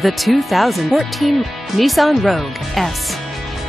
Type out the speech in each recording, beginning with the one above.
The 2014 Nissan Rogue S.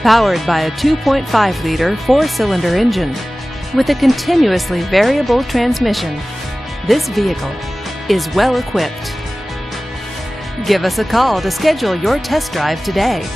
Powered by a 2.5 liter four cylinder engine with a continuously variable transmission, this vehicle is well equipped. Give us a call to schedule your test drive today.